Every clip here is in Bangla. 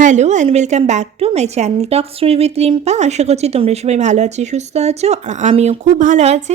Hello and welcome back to my channel talk story with Rimpa আশা করছি তোমরা সবাই ভালো আছো, সুস্থ আছো। আমিও খুব ভালো আছি।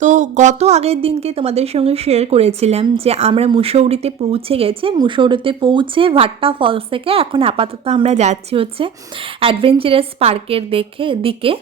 তো গত আগের দিনকে তোমাদের সঙ্গে শেয়ার করেছিলাম যে আমরা মুসৌরিতে পৌঁছে গেছি। মুসৌরিতে পৌঁছে ভাট্টা ফলস থেকে এখন আপাতত আমরা যাচ্ছি হচ্ছে অ্যাডভেঞ্চারাস পার্কের দেখে, দিকে।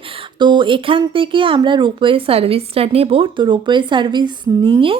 তো এখান থেকে আমরা রোপওয়ে সার্ভিসটা নেব। তো রোপওয়ে সার্ভিস নিয়ে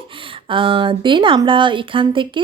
দেন আমরা এখান থেকে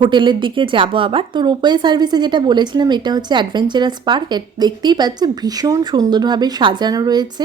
হোটেলের দিকে যাব আবার। তো রোপওয়ে সার্ভিসে যেটা বলেছিলাম, এটা হচ্ছে অ্যাডভেঞ্চারাস পার্ক দেখতেই পাচ্ছ, ভীষণ সুন্দরভাবে সাজানো রয়েছে।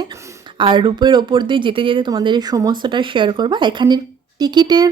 আর রূপের ওপর দিয়ে যেতে যেতে তোমাদের এই সমস্তটা শেয়ার করব। আর এখানের টিকিটের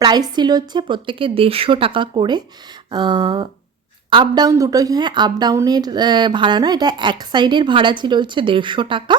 প্রাইস ছিল হচ্ছে প্রত্যেকে দেড়শো টাকা করে। আপ ডাউন দুটোই হ্যাঁ আপ ডাউনের ভাড়া নয়, এটা এক সাইডের ভাড়া ছিল হচ্ছে দেড়শো টাকা।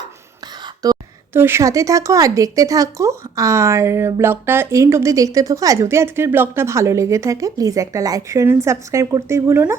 তো তো সাথে থাকো আর দেখতে থাকো। আর ব্লগটা এন্ড অবধি দেখতে থাকো। আর যদি আজকের ব্লগটা ভালো লেগে থাকে প্লিজ একটা লাইক শেয়ার অ্যান্ড সাবস্ক্রাইব করতেই ভুলো না।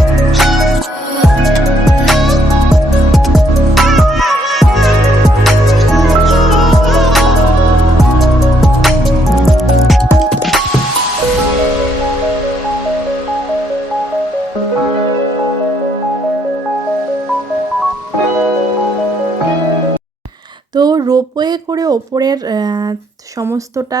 সমস্তটা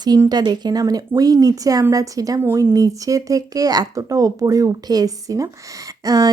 সিনটা দেখে না। মানে ওই নিচে আমরা ছিলাম, ওই নিচে থেকে এতটা ওপরে উঠে এসেছিলাম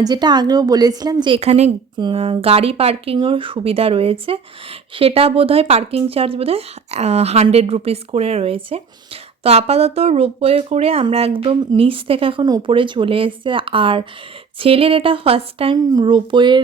যেটা আগেও বলেছিলাম যে এখানে গাড়ি পার্কিংয়ের সুবিধা রয়েছে। সেটা বোধহয় পার্কিং চার্জ বোধহয় হান্ড্রেড রুপিস করে রয়েছে। তো আপাতত রোপওয়ে করে আমরা একদম নিচ থেকে এখন ওপরে চলে এসেছে। আর ছেলের এটা ফার্স্ট টাইম রোপওয়ের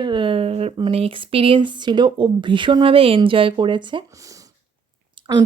মানে এক্সপিরিয়েন্স ছিল। ও ভীষণভাবে এনজয় করেছে।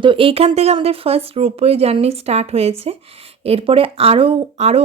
তো এইখান থেকে আমাদের ফার্স্ট রোপওয়ে জার্নি স্টার্ট হয়েছে। এরপরে আরও আরও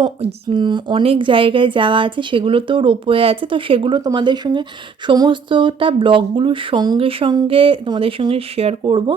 অনেক জায়গায় যাওয়া আছে, সেগুলোতেও রোপওয়ে আছে। তো সেগুলো তোমাদের সঙ্গে, সমস্তটা ব্লগগুলোর সঙ্গে সঙ্গে তোমাদের সঙ্গে শেয়ার করব।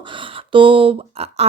তো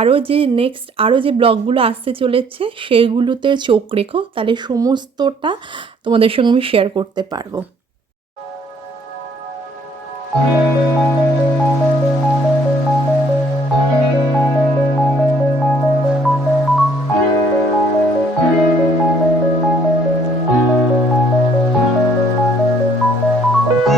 আরও যে নেক্সট আরও যে ব্লগগুলো আসতে চলেছে, সেগুলোতে চোখ রেখো। তাহলে সমস্তটা তোমাদের সঙ্গে আমি শেয়ার করতে পারব।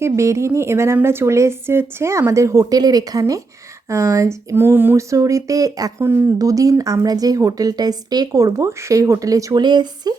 থেকে বেরিয়ে নিয়ে এবার আমরা চলে এসেছি হচ্ছে আমাদের হোটেলের এখানে। মুসৌরিতে এখন দুদিন আমরা যে হোটেলটায় স্টে করব, সেই হোটেলে চলে এসেছি।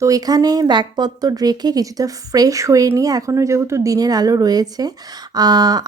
তো এখানে ব্যাগপত্র রেখে কিছুটা ফ্রেশ হয়ে নিয়ে এখনও যেহেতু দিনের আলো রয়েছে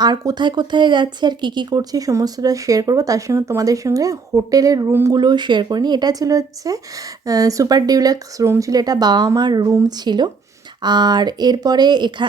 আর কোথায় কোথায় যাচ্ছি আর কী কী করছি সমস্তটা শেয়ার করব, তার সঙ্গে তোমাদের সঙ্গে হোটেলের রুমগুলোও শেয়ার করে নিই। এটা ছিল হচ্ছে সুপার ডিউলাক্স রুম ছিল। এটা বাবা মার রুম ছিল। আর এরপরে এখা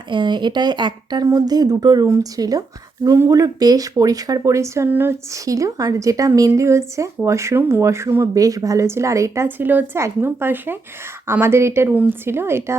এটায় একটার মধ্যেই দুটো রুম ছিল। রুমগুলো বেশ পরিষ্কার পরিচ্ছন্ন ছিল আর যেটা মেনলি হচ্ছে ওয়াশরুম ওয়াশরুমও বেশ ভালো ছিল। আর এটা ছিল হচ্ছে একদম পাশে আমাদের এটা রুম ছিল। এটা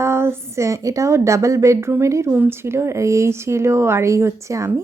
এটাও ডাবল বেডরুমেরই রুম ছিল। এই ছিল আর এই হচ্ছে আমি।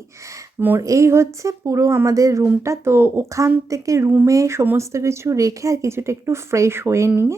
মোর এই হচ্ছে পুরো আমাদের রুমটা। তো ওখান থেকে রুমে সমস্ত কিছু রেখে আর কিছুটা একটু ফ্রেশ হয়ে নিয়ে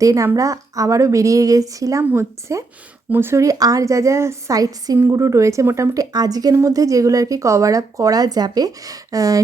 দেন আমরা আবারও বেরিয়ে গেছিলাম হচ্ছে মুসুরি। আর যা যা সাইট সিনগুলো রয়েছে মোটামুটি আজকের মধ্যে যেগুলো আর কি কভার আপ করা যাবে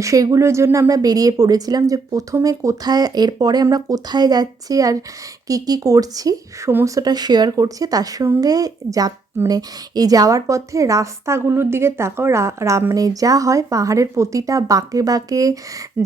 সেগুলোর জন্য আমরা বেরিয়ে পড়েছিলাম যে প্রথমে কোথায়, এরপরে আমরা কোথায় যাচ্ছি আর কি কি করছি, সমস্তটা শেয়ার করছি। তার সঙ্গে যা মানে এই যাওয়ার পথে রাস্তাগুলোর দিকে তাকাও মানে যা হয় পাহাড়ের প্রতিটা বাঁকে বাঁকে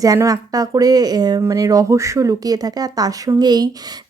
যেন একটা করে মানে রহস্য লুকিয়ে থাকে। আর তার সঙ্গে এই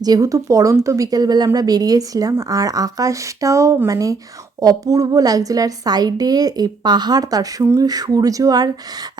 যেহেতু পড়ন্ত বিকেলবেলা আমরা বেরিয়েছিলাম আর আকাশটাও মানে অপূর্ব লাগছিল। আর সাইডে এই পাহাড়, তার সঙ্গে সূর্য আর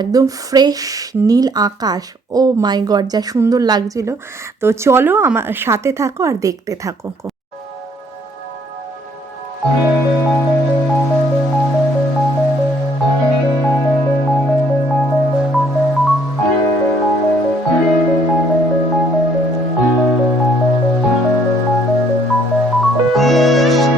একদম ফ্রেশ নীল আকাশ। ও মাই গড, যা সুন্দর লাগছিল। তো চলো আমার সাথে থাকো আর দেখতে থাকো। তো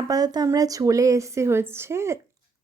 আপাতত আমরা চলে এসেছি হচ্ছে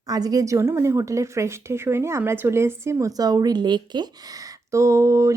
আজকের জন্য মানে হোটেলে ফ্রেশ ট্রেশ হয়ে নিয়ে আমরা চলে এসেছি মুসাউরি লেকে। তো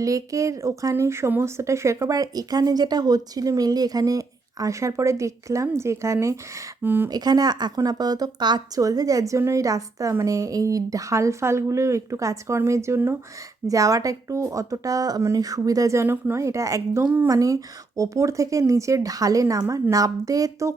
লেকের ওখানে সমস্তটা করব। আর এখানে যেটা হচ্ছিল মেনলি এখানে আসার পরে দেখলাম যে এখানে এখানে এখন আপাতত কাজ চলছে, যার জন্য এই রাস্তা মানে এই ঢাল ফালগুলো একটু কাজকর্মের জন্য যাওয়াটা একটু অতটা মানে সুবিধাজনক নয়। এটা একদম মানে ওপর থেকে নিচের ঢালে নামা। নামতে তো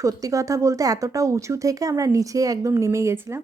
সত্যি কথা বলতে এতটা উঁচু থেকে আমরা নিচে একদম নেমে গেছিলাম।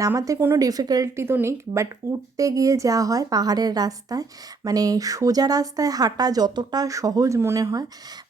নামাতে কোনো ডিফিকাল্টি তো নেই বাট উঠতে গিয়ে যা হয় পাহাড়ের রাস্তায় মানে সোজা রাস্তায় হাঁটা যতটা সহজ মনে হয়।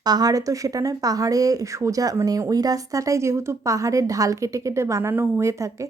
পাহাড়ে তো সেটা নয়, পাহাড়ে সোজা মানে ওই রাস্তাটাই যেহেতু পাহাড়ের ঢাল কেটে কেটে বানানো হয়ে থাকে,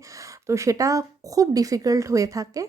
তো সেটা খুব ডিফিকাল্ট হয়ে থাকে।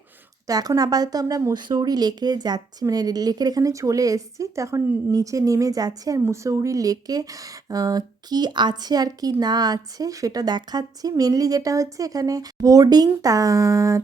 তো এখন আপাতত আমরা মুসৌরি লেকে যাচ্ছি মানে লেকের এখানে চলে এসেছি। তো এখন নিচে নেমে যাচ্ছি আর মুসৌরি লেকে কি আছে আর কি না আছে সেটা দেখাচ্ছি। মেনলি যেটা হচ্ছে এখানে বোর্ডিং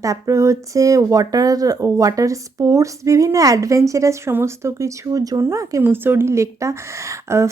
তারপরে হচ্ছে ওয়াটার ওয়াটার স্পোর্টস বিভিন্ন অ্যাডভেঞ্চারাস সমস্ত কিছুর জন্য আর কি মুসৌরি লেকটা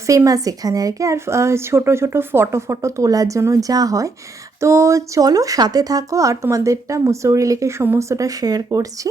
ফেমাস এখানে আর কি। আর ছোট ছোট ফটো ফটো তোলার জন্য যা হয় তো চলো সাথে থাকো আর তোমাদেরটা মুসৌরি লেকের সমস্তটা শেয়ার করছি।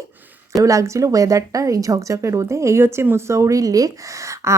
ভালো লাগছিল ওয়েদারটা এই ঝকঝকে রোদে? এই হচ্ছে মুসৌরি লেক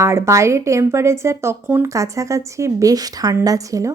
আর বাইরে টেম্পারেচার তখন কাছাকাছি বেশ ঠান্ডা ছিল।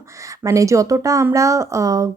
মানে যতটা আমরা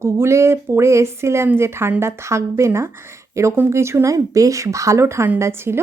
গুগলে পড়ে এসছিলাম যে ঠান্ডা থাকবে না, এরকম কিছু নয়, বেশ ভালো ঠান্ডা ছিল।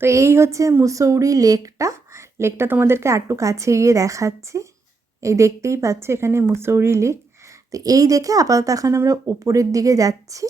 তো এই হচ্ছে মুসৌরি লেকটা লেকটা তোমাদেরকে একটু কাছে গিয়ে দেখাচ্ছি। এই দেখতেই পাচ্ছ এখানে মুসৌরি লেক তো এই দেখে আপাতত এখন আমরা উপরের দিকে যাচ্ছি।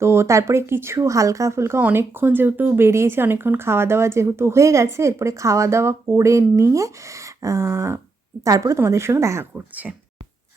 তো তারপরে কিছু হালকা ফুলকা অনেকক্ষণ যেহেতু বেরিয়েছে, অনেকক্ষণ খাওয়া দাওয়া যেহেতু হয়ে গেছে, এরপরে খাওয়া দাওয়া করে নিয়ে তারপরে তোমাদের সঙ্গে দেখা করছে।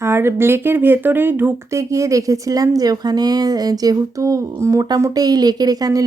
আর লেকের ভেতরেই ঢুকতে গিয়ে দেখেছিলাম যে ওখানে, যেহেতু মোটামুটি এই লেকের এখানে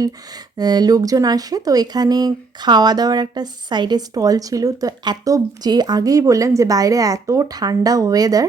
লোকজন আসে, তো এখানে খাওয়া দাওয়ার একটা সাইডে স্টল ছিল। তো এত যে আগেই বললাম যে বাইরে এত ঠান্ডা ওয়েদার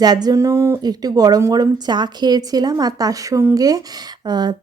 যার জন্য একটু গরম গরম চা খেয়েছিলাম। আর তার সঙ্গে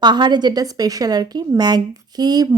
পাহাড়ে যেটা স্পেশাল আর কি, ম্যাগি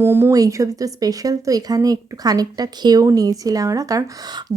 মোমো, এইসবই তো স্পেশাল তো এখানে একটু খানিকটা খেয়েও নিয়েছিলাম আমরা। কারণ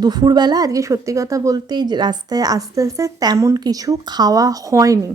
দুপুরবেলা আজকে সত্যি কথা বলতে রাস্তায় আস্তে আস্তে তেমন কিছু খাওয়া হয়নি।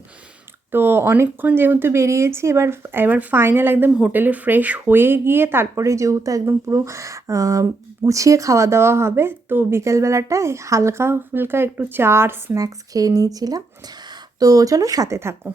তো অনেকক্ষণ যেহেতু বেরিয়েছি, এবার এবার ফাইনাল একদম হোটেলে ফ্রেশ হয়ে গিয়ে তারপরে যেহেতু একদম পুরো গুছিয়ে খাওয়া দাওয়া হবে, তো বিকেলবেলাটায় হালকা ফুলকা একটু চা আর স্ন্যাক্স খেয়ে নিয়েছিলাম। তো চলো সাথে থাকো।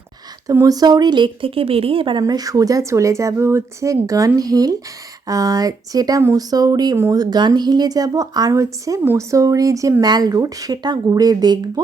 তো মুসাউরি লেক থেকে বেরিয়ে এবার আমরা সোজা চলে যাব হচ্ছে গান হিল যেটা মুসৌরি গান হিলে যাব। আর হচ্ছে মুসৌরি যে ম্যাল রোড, সেটা ঘুরে দেখব।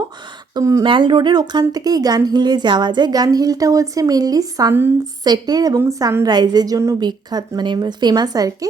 তো ম্যাল রোডের ওখান থেকেই গান হিলে যাওয়া যায়। গান হিলটা হচ্ছে মেনলি সানসেটের এবং সানরাইজের জন্য বিখ্যাত মানে ফেমাস আর কি।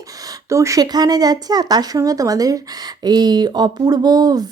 তো সেখানে যাচ্ছে আর তার সঙ্গে তোমাদের এই অপূর্ব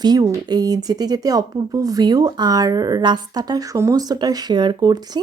ভিউ এই যেতে যেতে অপূর্ব ভিউ আর রাস্তাটা সমস্তটা শেয়ার করছি।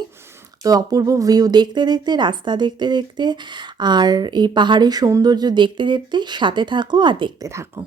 তো অপূর্ব ভিউ দেখতে দেখতে, রাস্তা দেখতে দেখতে আর এই পাহাড়ের সৌন্দর্য দেখতে দেখতে সাথে থাকো আর দেখতে থাকো।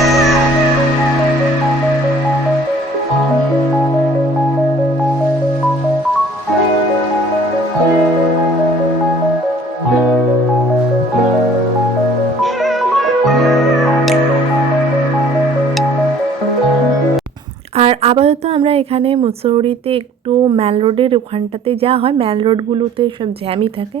মুসৌরিতে একটু ম্যাল রোডের ওখানটাতে যা হয় ম্যাল রোডগুলোতে সব জ্যামই থাকে।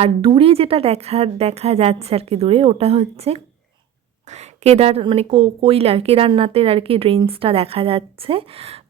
আর দূরে যেটা দেখা দেখা যাচ্ছে আর কি দূরে, ওটা হচ্ছে কেদার মানে কৈলাস, কেদারনাথের আর কি রেঞ্জটা দেখা যাচ্ছে।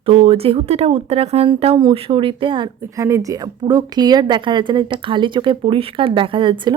তো যেহেতু এটা উত্তরাখণ্ডটাও মুসৌরিতে আর এখানে যে পুরো ক্লিয়ার দেখা যাচ্ছে না, এটা খালি চোখে পরিষ্কার দেখা যাচ্ছিল,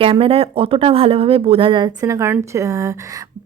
ক্যামেরায় অতটা ভালোভাবে বোঝা যাচ্ছে না কারণ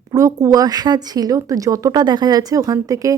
পুরো কুয়াশা ছিল, তো যতটা দেখা যাচ্ছে ওখান থেকে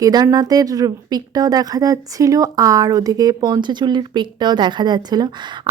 কেদারনাথের পিকটাও দেখা যাচ্ছিল আর ওদিকে পঞ্চচল্লির পিকটাও দেখা যাচ্ছিল।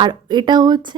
আর এটা হচ্ছে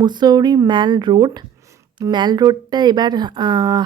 মুসৌরি ম্যাল রোড ম্যাল রোডটা এবার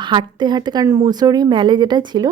হাঁটতে হাঁটতে, কারণ মুসৌরি ম্যালে যেটা ছিল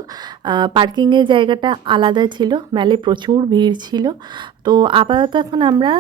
পার্কিংয়ের জায়গাটা আলাদা ছিল ম্যালে প্রচুর ভিড় ছিল। তো আপাতত এখন আমরা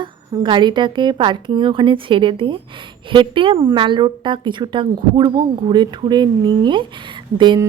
গাড়িটাকে পার্কিংয়ে ওখানে ছেড়ে দিয়ে হেঁটে ম্যাল রোডটা কিছুটা ঘুরবো, ঘুরে ঠুরে নিয়ে। দেন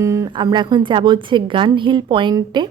আমরা এখন যাব হচ্ছে গান হিল পয়েন্টে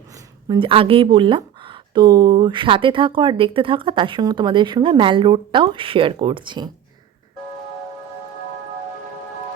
আগেই বললাম। তো সাথে থাকো আর দেখতে থাকো তার সঙ্গে তোমাদের সঙ্গে ম্যাল রোডটাও শেয়ার করছি।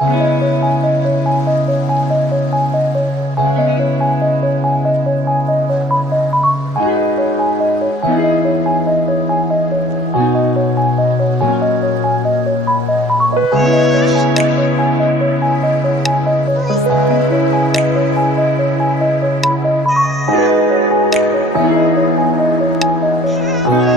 Música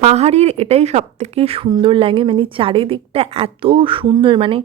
পাহাড়ের এটাই সব থেকে সুন্দর লাগে মানে চারিদিকটা এত সুন্দর মানে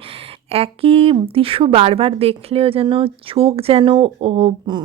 একই দৃশ্য বারবার দেখলেও যেন চোখ যেন, ও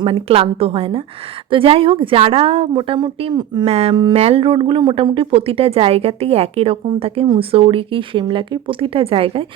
মানে ক্লান্ত হয় না। তো যাই হোক, যারা মোটামুটি ম্যাল রোডগুলো মোটামুটি প্রতিটা জায়গাতেই একই রকম থাকে মুসৌরি কি, সিমলা কি, প্রতিটা জায়গায়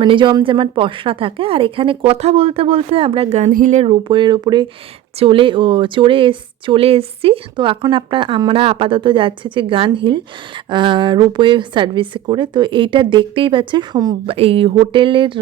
মানে জমজমাট পশরা থাকে। আর এখানে কথা বলতে বলতে আমরা গানহিলের রোপওয়ের ওপরে চলে, ও, চড়ে এস, চলে এসছি। তো এখন আপনার আমরা আপাতত যাচ্ছে যে গান হিল রোপওয়ে সার্ভিসে করে। তো এইটা দেখতেই পাচ্ছে এই হোটেলের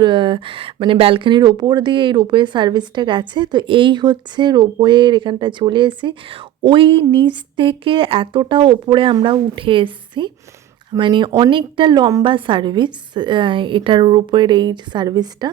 মানে ব্যালকানির ওপর দিয়ে এই রোপওয়ে সার্ভিসটা গেছে। তো এই হচ্ছে রোপওয়ের এখানটা চলে এসেছি। ওই নিচ থেকে এতটা ওপরে আমরা উঠে এসেছি। মানে অনেকটা লম্বা সার্ভিস এটার রোপওয়ের এই সার্ভিসটা।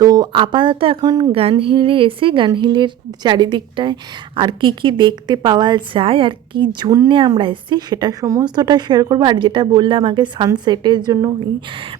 তো আপাতত এখন গানহিলে এসে গানহিলের চারিদিকটায় আর কি কি দেখতে পাওয়া যায় আর কি জন্যে আমরা এসেছি সেটা সমস্তটা শেয়ার করব। আর যেটা বললাম আগে সানসেটের জন্য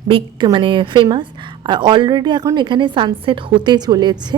বিগ মানে ফেমাস আর অলরেডি এখন এখানে সানসেট হতে চলেছে।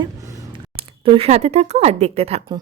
তো সাথে থাকো আর দেখতে থাকো।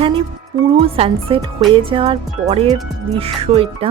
এইখানে পুরো সানসেট হয়ে যাওয়ার পরের দৃশ্য এটা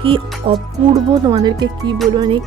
কি অপূর্ব তোমাদেরকে কি বলব মানে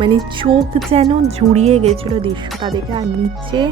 মানে চোখ যেন জুড়িয়ে গেছিল দৃশ্যটা দেখে। আর নিচে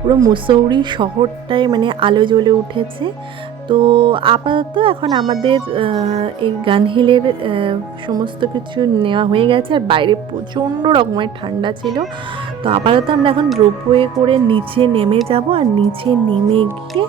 পুরো মুসৌরি শহরটায় মানে আলো জ্বলে উঠেছে। তো আপাতত এখন আমাদের এই গানহিলের সমস্ত কিছু নেওয়া হয়ে গেছে। আর বাইরে প্রচণ্ড রকমের ঠান্ডা ছিল। তো আপাতত আমরা এখন রোপওয়ে করে নিচে নেমে যাব আর নিচে নেমে গিয়ে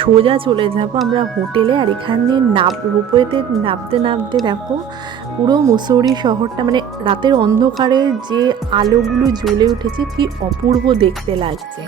সোজা চলে যাব আমরা হোটেলে। আর এখানে নাব রোপওয়েতে নামতে নামতে দেখো পুরো মুসৌরি শহরটা মানে রাতের অন্ধকারে যে আলোগুলো জ্বলে উঠেছে কি অপূর্ব দেখতে লাগছে।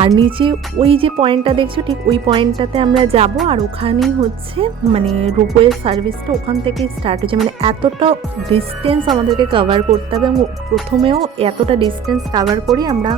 আর নিচে ওই যে পয়েন্টটা দেখছ, ঠিক ওই পয়েন্টটাতে আমরা যাব আর ওখানেই হচ্ছে মানে রোপওয়ে সার্ভিসটা ওখান থেকে স্টার্ট হচ্ছে। মানে এতটা ডিস্টেন্স আমাদেরকে কভার করতে হবে প্রথমেও এতটা ডিস্টেন্স কভার করেই আমরা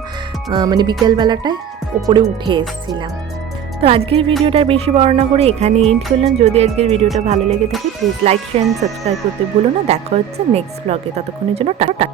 মানে বিকেলবেলাটায় ওপরে উঠে এসেছিলাম। তো আজকের ভিডিওটা বেশি বর্ণনা করে এখানে এন্ড করলাম। যদি আজকের ভিডিওটা ভালো লেগে থাকে প্লিজ লাইক শেয়ার সাবস্ক্রাইব করতে ভুলো না। দেখা হচ্ছে নেক্সট ব্লগে ততক্ষণের জন্য টাটা।